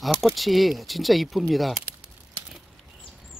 아 꽃이 진짜 이쁩니다.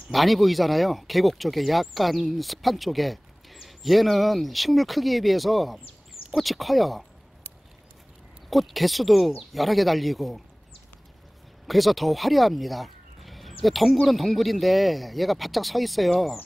많이 보이잖아요. 계곡 쪽에 약간 습한 쪽에. 얘는 식물 크기에 비해서 꽃이 커요. 꽃 개수도 여러 개 달리고. 그래서 더 화려합니다. 덩굴은 덩굴인데 얘가 바짝 서 있어요.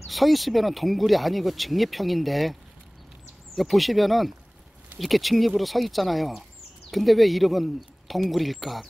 서 있으면 덩굴이 아니고 직립형인데 보시면은 이렇게 직립으로 서 있잖아요. 근데 왜 이름은 덩굴일까?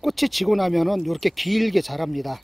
꽃이 지고 나면은 이렇게 길게 자랍니다.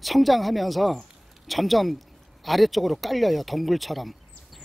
성장하면서 점점 아래쪽으로 깔려요 덩굴처럼.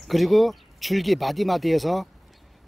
그리고 줄기 마디마디에서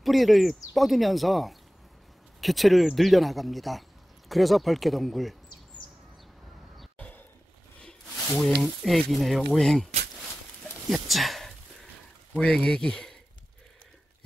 뿌리를 뻗으면서 개체를 늘려나갑니다. 그래서 벌개덩굴. 오행 애기네요 오행. 야짜 오행 애기.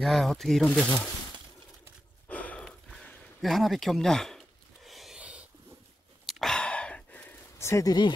야 어떻게 이런 데서 왜 하나밖에 없냐? 아, 새들이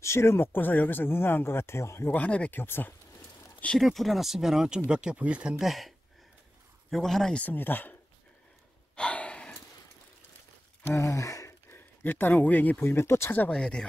씨를 먹고서 여기서 응아한 것 같아요. 요거 하나밖에 없어. 씨를 뿌려놨으면 좀 몇 개 보일 텐데 요거 하나 있습니다. 아, 일단은 오행이 보이면 또 찾아봐야 돼요.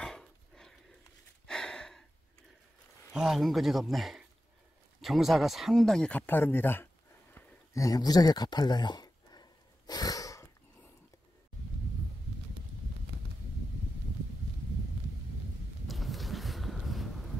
아 은근히 덥네. 경사가 상당히 가파릅니다. 예, 무지하게 가팔라요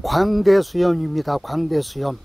광대수염입니다. 광대수염.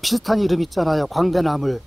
비슷한 이름 있잖아요. 광대나물.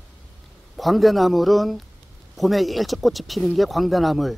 광대나물은 봄에 일찍 꽃이 피는 게 광대나물.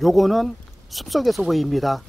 요거는 숲속에서 보입니다.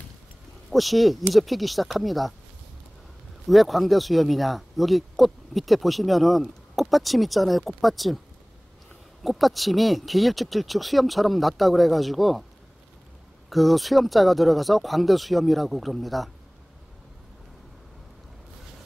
꽃이 이제 피기 시작합니다. 왜 광대수염이냐? 여기 꽃 밑에 보시면은 꽃받침 있잖아요. 꽃받침. 꽃받침이 길쭉길쭉 수염처럼 났다고 그래가지고 그 수염자가 들어가서 광대수염이라고 그럽니다.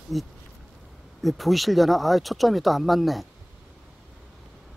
이, 보이시려나? 아, 초점이 또 안 맞네.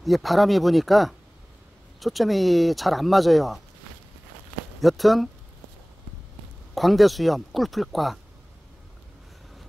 이게 바람이 부니까 초점이 잘 안 맞아요. 여튼 광대수염, 꿀풀과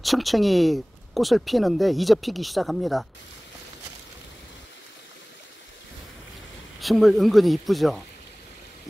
층층이 꽃을 피는데 이제 피기 시작합니다. 식물 은근히 이쁘죠?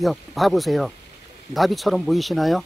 여 봐보세요. 나비처럼 보이시나요?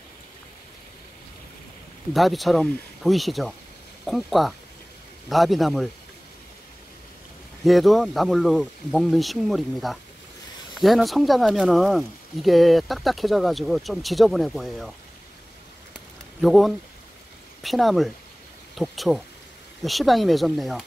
나비처럼 보이시죠? 콩과 나비나물 얘도 나물로 먹는 식물입니다 얘는 성장하면은 이게 딱딱해져 가지고 좀 지저분해 보여요 요건 피나물 독초 시방이 맺었네요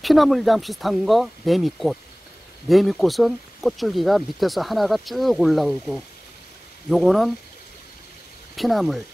피나물이랑 비슷한 거 매미꽃 매미꽃은 꽃줄기가 밑에서 하나가 쭉 올라오고 요거는 피나물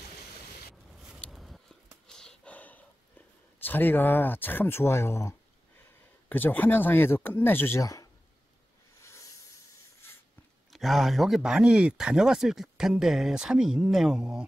자리가 참 좋아요. 그죠? 화면상에도 끝내주죠. 야, 여기 많이 다녀갔을 텐데, 삶이 있네요.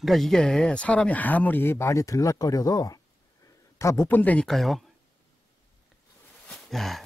그러니까 이게 사람이 아무리 많이 들락거려도 다 못 본다니까요. 야,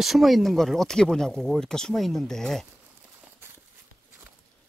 숨어 있는 거를 어떻게 보냐고, 이렇게 숨어 있는데,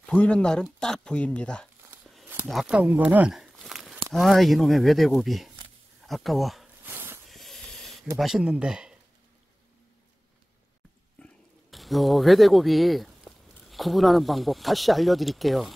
보이는 날은 딱 보입니다. 아까운 거는 아 이놈의 외대고비. 아까워. 이거 맛있는데. 요 외대고비 구분하는 방법 다시 알려드릴게요.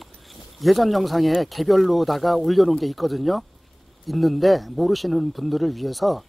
예전 영상에 개별로다가 올려놓은 게 있거든요. 있는데 모르시는 분들을 위해서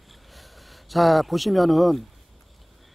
자 보시면은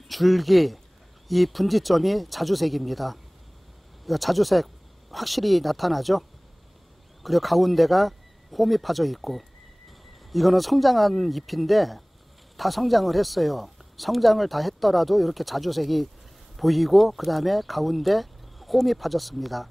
줄기 이 분지점이 자주색입니다. 자주색 확실히 나타나죠? 그리고 가운데가 홈이 파져 있고. 이거는 성장한 잎인데 다 성장을 했어요. 성장을 다 했더라도 이렇게 자주색이 보이고 그 다음에 가운데 홈이 파졌습니다.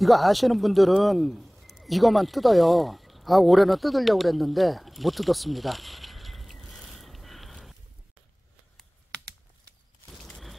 이거 아시는 분들은 이것만 뜯어요. 아 올해는 뜯으려고 그랬는데 못 뜯었습니다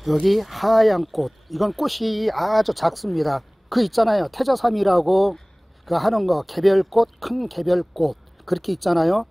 여기 하얀 꽃. 이건 꽃이 아주 작습니다. 그 있잖아요. 태자삼이라고 그 하는 거. 개별꽃 큰 개별꽃. 그렇게 있잖아요.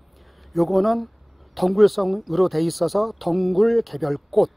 요거는 덩굴성으로 돼 있어서 덩굴 개별꽃.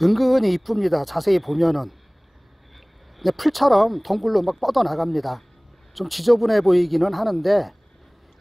은근히 이쁩니다. 자세히 보면은. 풀처럼 덩굴로 막 뻗어 나갑니다. 좀 지저분해 보이기는 하는데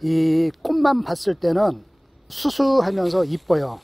이 꽃만 봤을 때는 수수하면서 이뻐요.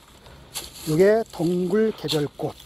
이게 덩굴 개별꽃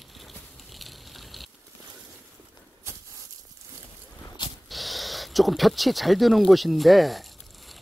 조금 볕이 잘 드는 곳인데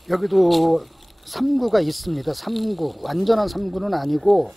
여기도 삼구가 있습니다. 삼구 완전한 삼구는 아니고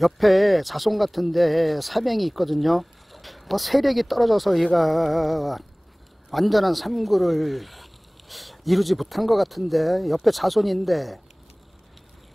옆에 자손 같은데 사명이 있거든요. 뭐 세력이 떨어져서 얘가 완전한 삼구를 이루지 못한 것 같은데 옆에 자손인데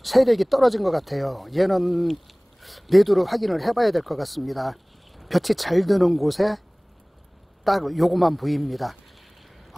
세력이 떨어진 것 같아요. 얘는 매도를 확인을 해봐야 될 것 같습니다. 볕이 잘 드는 곳에 딱 요것만 보입니다.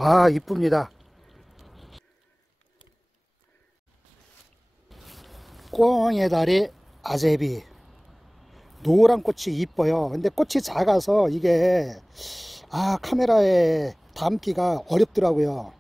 아 이쁩니다. 꽁의 다리 아제비 노란 꽃이 이뻐요. 근데 꽃이 작아서 이게 아 카메라에 담기가 어렵더라고요.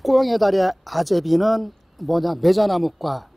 꽁의 다리 아제비는 뭐냐 메자나무과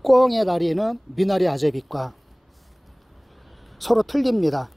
꽁의 다리는 미나리 아제비과 서로 틀립니다.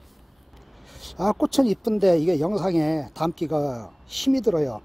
아 꽃은 이쁜데 이게 영상에 담기가 힘이 들어요.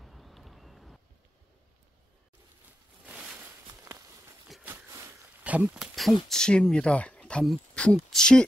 단풍치입니다. 단풍치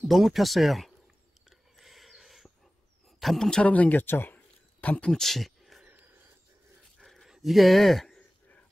너무 폈어요. 단풍처럼 생겼죠. 단풍치. 이게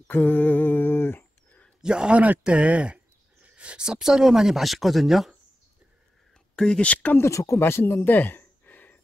그 연할 때 쌉싸름하니 맛있거든요. 그 이게 식감도 좋고 맛있는데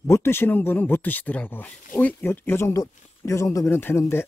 못 드시는 분은 못 드시더라고. 오이 요, 요 정도 요 정도면 되는데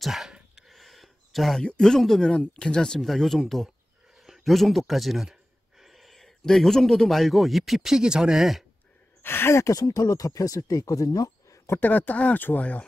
자. 자, 요, 요 정도면 괜찮습니다. 요 정도. 요 정도까지는. 근데 요 정도도 말고 잎이 피기 전에 하얗게 솜털로 덮였을 때 있거든요. 그때가 딱 좋아요.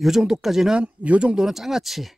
요 정도까지는, 요 정도는 장아찌.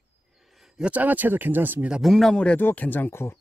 이거 장아찌 해도 괜찮습니다. 묵나물 해도 괜찮고.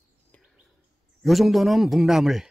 요 정도는 묵나물.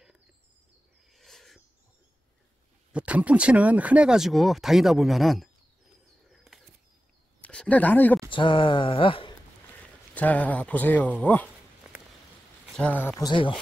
뭐 단풍치는 흔해가지고 다니다 보면은. 근데 나는 이거, 자, 자, 보세요. 자, 보세요.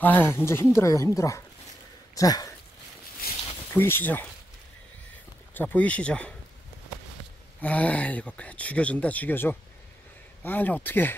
아, 이제 힘들어요, 힘들어. 자, 보이시죠? 자, 보이시죠? 아, 이거 그냥 죽여준다, 죽여줘. 아니, 어떻게.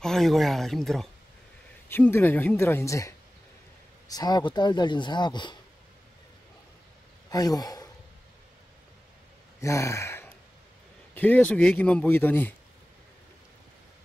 아이고야, 힘들어. 힘드네요, 힘들어, 이제. 사하고, 딸 달린 사하고. 아이고. 야. 계속 얘기만 보이더니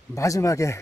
마지막에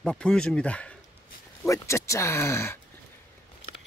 막 보여줍니다. 어쩌짜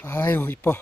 아유 이뻐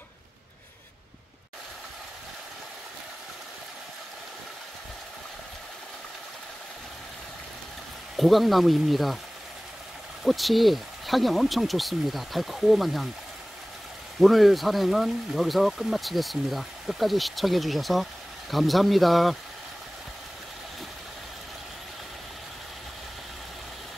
고강나무입니다. 꽃이 향이 엄청 좋습니다. 달콤한 향. 오늘 산행은 여기서 끝마치겠습니다. 끝까지 시청해 주셔서 감사합니다.